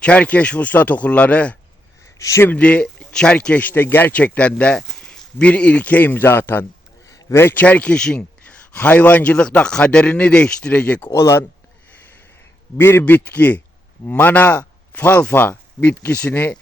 Çerkeş Vuslat Okulları şimdi Çerkeş'te gerçekten de bir ilke imza atan ve Çerkeş'in hayvancılıkta kaderini değiştirecek olan bir bitki mana falfa bitkisini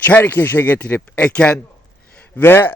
Çerkeş'e getirip eken ve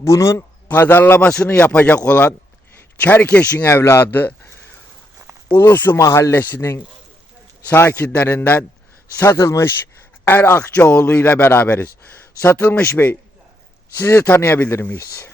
bunun pazarlamasını yapacak olan Çerkeş'in evladı Ulusu Mahallesi'nin sakinlerinden Satılmış Er Akçaoğlu ile beraberiz. Satılmış Bey, sizi tanıyabilir miyiz?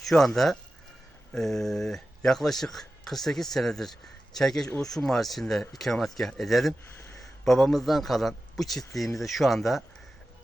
Şu anda eee, yaklaşık 48 senedir Çerkeş Ulusu Mahallesi'nde ikametgah ederim. Babamızdan kalan bu çiftliğimizde şu anda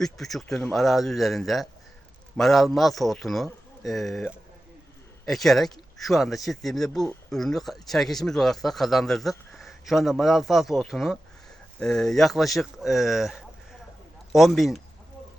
3,5 dönüm arazi üzerinde maral malfa otunu eee, ekerek şu anda çiftliğimizde bu ürünü Çerkeşimiz olarak da kazandırdık. Şu anda maral malfa otunu eee, yaklaşık eee 10 bin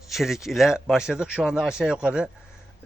çelik ile başladık. Şu anda aşağı yukarı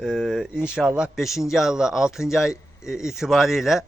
ee, inşallah 5. ayla 6. ay e, itibariyle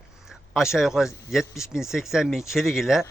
aşağı yukarı 70 bin 80 bin çelik ile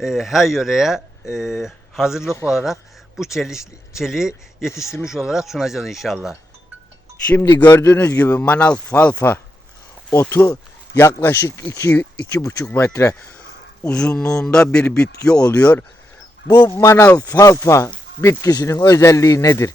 e, her yöreye e, hazırlık olarak bu çelik, çeliği yetiştirmiş olarak sunacağız inşallah. Şimdi gördüğünüz gibi manal falfa otu yaklaşık 2 2,5 metre uzunluğunda bir bitki oluyor. Bu manal falfa bitkisinin özelliği nedir?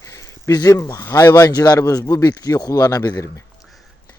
Bizim hayvancılarımız bu bitkiyi kullanabilir mi?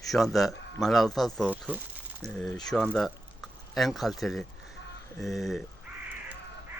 Şu anda maral falfa otu e, şu anda en kaliteli e,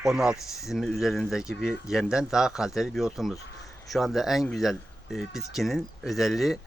16 çizimi üzerindeki bir yemden daha kaliteli bir otumuz. Şu anda en güzel e, bitkinin özelliği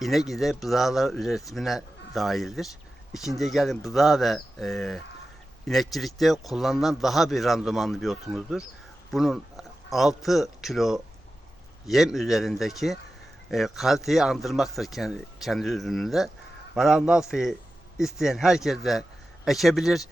inek ile bıdağlar üretimine dahildir. İkinci gelin bıdağı ve e, inekçilikte kullanılan daha bir randımanlı bir otumuzdur. Bunun 6 kilo yem üzerindeki e, kaliteyi andırmaktır kendi, kendi ürününde. Maral malfayı isteyen herkes de ekebilir.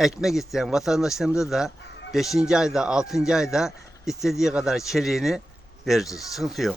Ekmek isteyen vatandaşlarımıza da 5. ayda 6. ayda istediği kadar çeliğini veririz. Sıkıntı yok.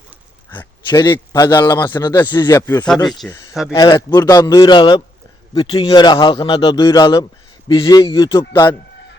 Çelik pazarlamasını da siz yapıyorsunuz. Tabii ki. Tabii ki. Evet buradan duyuralım. Bütün yöre halkına da duyuralım. Bizi YouTube'dan,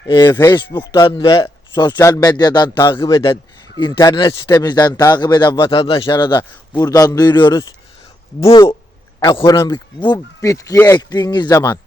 e, Facebook'tan ve sosyal medyadan takip eden, internet sitemizden takip eden vatandaşlara da buradan duyuruyoruz. Bu ekonomik, bu bitkiyi ektiğiniz zaman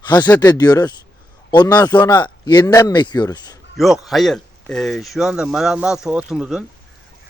hasat ediyoruz. Ondan sonra yeniden mi ekiyoruz? Yok hayır. Ee, şu anda maral malfa otumuzun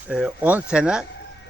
e, 10 sene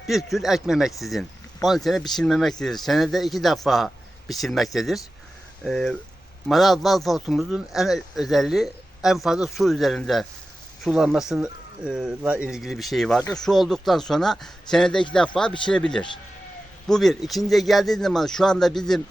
bir tür ekmemeksizin. 10 sene biçilmemektedir. Senede iki defa biçilmektedir. Ee, maral malfa otumuzun en özelliği en fazla su üzerinde sulanmasıyla ilgili bir şey vardır. Su olduktan sonra senede iki defa biçilebilir. Bu bir. İkinciye geldiği zaman şu anda bizim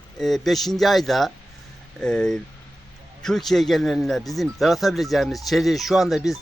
5. ayda e, Türkiye geneline bizim dağıtabileceğimiz çeliği şu anda biz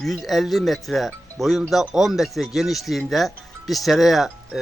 150 metre boyunda 10 metre genişliğinde bir seraya e,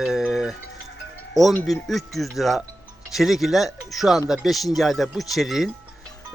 10.300 lira çelik ile şu anda 5. ayda bu çeliğin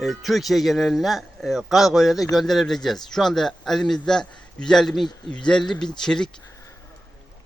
e, Türkiye geneline e, kargo ile de gönderebileceğiz. Şu anda elimizde 150 bin, 150 bin çelik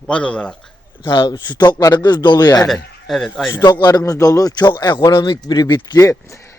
var olarak. Ta- Stoklarınız dolu yani. Evet, evet, aynen. Stoklarınız dolu. Çok ekonomik bir bitki.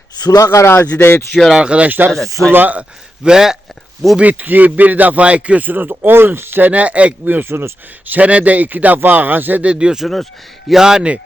Sulak arazide yetişiyor arkadaşlar. Evet, Sula ve bu bitkiyi bir defa ekiyorsunuz. 10 sene ekmiyorsunuz. Senede iki defa haset ediyorsunuz. Yani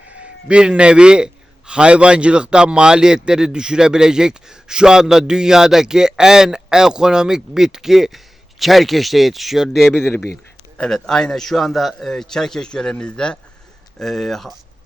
bir nevi hayvancılıkta maliyetleri düşürebilecek şu anda dünyadaki en ekonomik bitki Çerkeş'te yetişiyor diyebilir miyim? Evet aynen şu anda e, Çerkeş yöremizde e,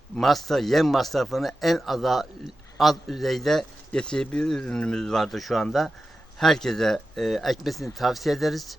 masraf, yem masrafını en aza, az düzeyde getiren bir ürünümüz vardır şu anda. Herkese e, ekmesini tavsiye ederiz.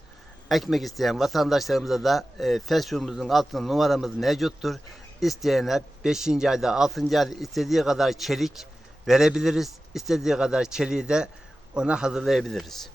Ekmek isteyen vatandaşlarımıza da e, Facebook'umuzun altında numaramız mevcuttur. İsteyene 5. ayda 6. ayda istediği kadar çelik verebiliriz. İstediği kadar çeliği de ona hazırlayabiliriz.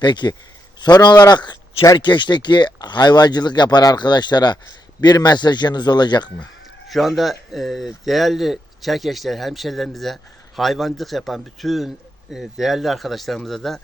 Peki. Son olarak Çerkeş'teki hayvancılık yapan arkadaşlara bir mesajınız olacak mı? Şu anda e, değerli Çerkeşler, hemşerilerimize hayvancılık yapan bütün e, değerli arkadaşlarımıza da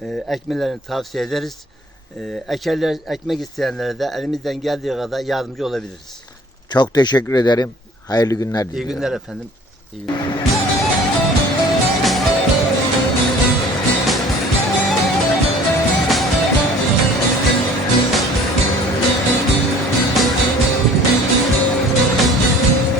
e, ekmelerini tavsiye ederiz. E, ekerler, ekmek isteyenlere de elimizden geldiği kadar yardımcı olabiliriz. Çok teşekkür ederim. Hayırlı günler diliyorum. İyi günler efendim. İyi günler.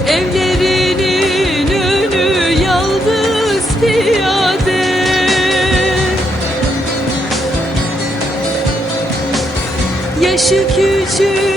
Evlerinin önü yalnız piyade Yaşı küçük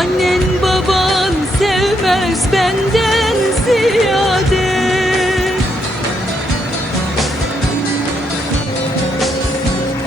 Annen baban sevmez benden ziyade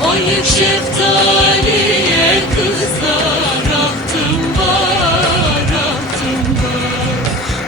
O şeftaliye kızlar ahtım var, ahtım var,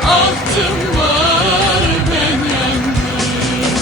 ahtım var ben yandım.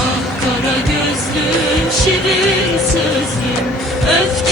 Ah kara gözlüm şirin Öfke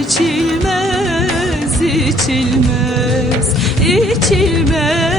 içilmez, içilmez, içilmez.